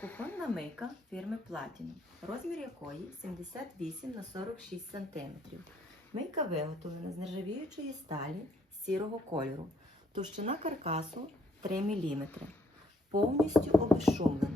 Кухонна мийка фірми Platinum, розмір якої 78 на 46 см. Мийка виготовлена з нержавіючої сталі сірого кольору. Товщина каркасу 3 мм. Повністю обезшумлена.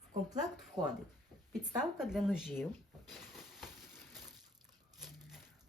В комплект входить підставка для ножів,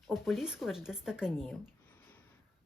ополіскувач для стаканів,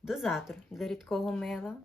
дозатор для рідкого мила,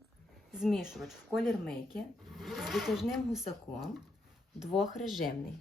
змішувач в колір мийки з витяжним гусаком двохрежимний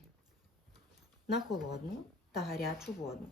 на холодну та гарячу воду.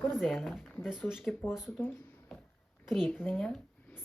Корзина для сушки посуду, кріплення,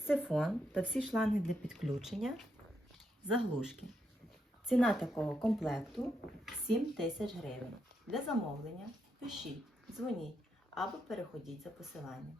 сифон та всі шланги для підключення, заглушки. Ціна такого комплекту 7 тисяч гривень. Для замовлення пишіть, дзвоніть або переходіть за посиланням.